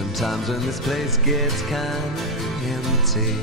Sometimes when this place gets kinda empty.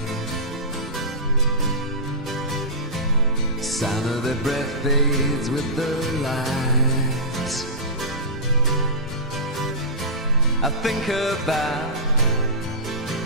Sound of their breath fades with the light. I think about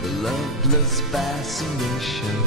the loveless fascination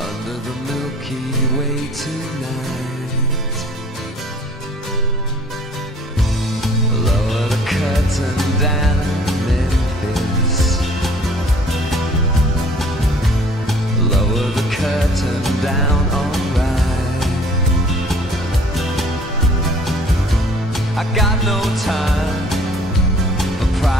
Under the Milky Way tonight.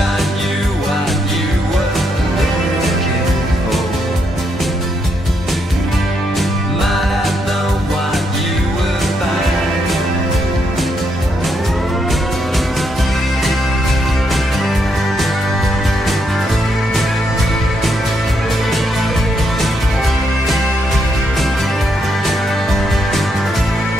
sunshine.